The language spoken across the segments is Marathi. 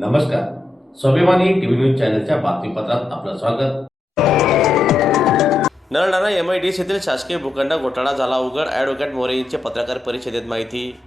नमस्कार. स्वाभिमानी टीव्ही न्यूज चॅनलच्या बातमीपत्रात आपलं स्वागत. नरडाणा एमआयडीसीतील शासकीय भूखंड घोटाळा झाला. उघड ॲडव्होकेट मोरे यांची पत्रकार परिषदेत माहिती.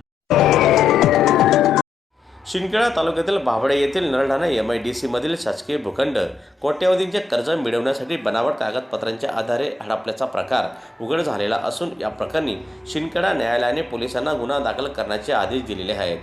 शिंदखेडा तालुक्यातील भावडे येथील नळडाणा एम आय डी सीमधील शासकीय भूखंड कोट्यवधींचे कर्ज मिळवण्यासाठी बनावट कागदपत्रांच्या आधारे हडपल्याचा प्रकार उघड झालेला असून या प्रकरणी शिंदखेडा न्यायालयाने पोलिसांना गुन्हा दाखल करण्याचे आदेश दिलेले आहेत.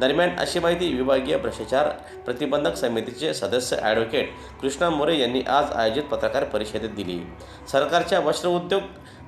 दरम्यान अशी माहिती विभागीय भ्रष्टाचार प्रतिबंधक समितीचे सदस्य ॲडव्होकेट कृष्णा मोरे यांनी आज आयोजित पत्रकार परिषदेत दिली. सरकारच्या वस्त्र उद्योग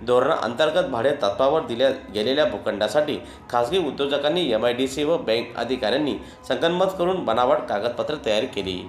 धोरणाअंतर्गत भाडे तत्वावर दिल्या गेलेल्या भूखंडासाठी खासगी उद्योजकांनी एम आय डी सी व बँक अधिकाऱ्यांनी संगनमत करून बनावट कागदपत्रे तयार केली.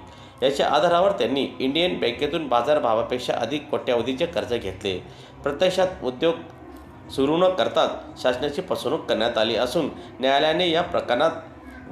याच्या आधारावर त्यांनी इंडियन बँकेतून बाजारभावापेक्षा अधिक कोट्यावधीचे कर्ज घेतले. प्रत्यक्षात उद्योग सुरू न करताच शासनाची फसवणूक करण्यात आली असून न्यायालयाने या प्रकरणात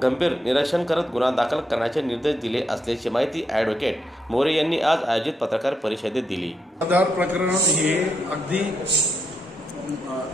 गंभीर निरीक्षण करत गुन्हा दाखल करण्याचे निर्देश दिले असल्याची माहिती ॲडव्होकेट मोरे यांनी आज आयोजित पत्रकार परिषदेत दिली. सदर प्रकरण हे अगदी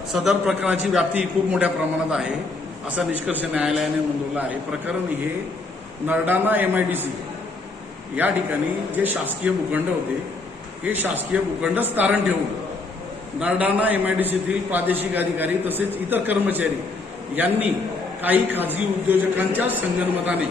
सदर प्रकरणाची व्याप्ती खूप मोठ्या प्रमाणात आहे असा निष्कर्ष न्यायालयाने नोंदवला आहे. प्रकरण हे नरडाणा एमआयडीसी या ठिकाणी जे शासकीय भूखंड होते हे शासकीय भूखंडच तारण ठेवून नरडाणा एमआयडीसीतील प्रादेशिक अधिकारी तसेच इतर कर्मचारी यांनी काही खाजगी उद्योजकांच्या संगनमताने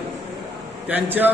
त्यांच्या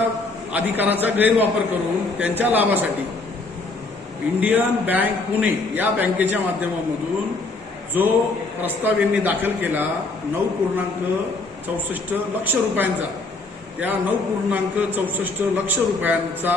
अधिकाराचा गैरवापर करून त्यांच्या लाभासाठी इंडियन बँक पुणे या बँकेच्या माध्यमामधून जो प्रस्ताव यांनी दाखल केला नऊ पूर्णांक चौसष्ट लक्ष रुपयांचा या नऊ पूर्णांक चौसष्ट लक्ष रुपयांचा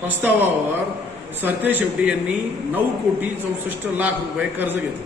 प्रस्तावावर सरते शेवटी यांनी नऊ कोटी चौसष्ट लाख रुपये कर्ज घेतले.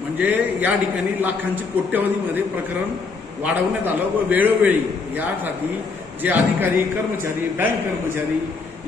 म्हणजे या ठिकाणी लाखांची कोट्यवधीमध्ये प्रकरण वाढवण्यात आलं व वेळोवेळी यासाठी जे अधिकारी कर्मचारी बँक कर्मचारी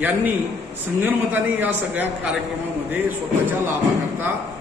यांनी संगणमताने या सगळ्या कार्यक्रमामध्ये स्वतःच्या लाभाकरता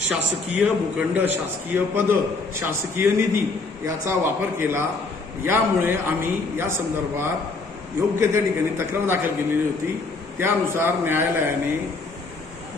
शासकीय भूखंड शासकीय पद शासकीय निधी याचा वापर केला. यामुळे आम्ही या संदर्भात योग्य त्या ठिकाणी तक्रार दाखल केलेली होती. त्यानुसार न्यायालयाने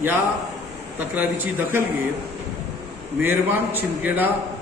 या तक्रारीची दखल घेत मेहरबान छिंदखेडा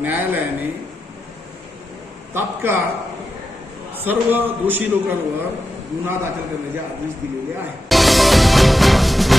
न्यायालयाने तात्काळ सर्व दोषी लोकांवर गुन्हा दाखल करण्याचे आदेश दिलेले आहेत.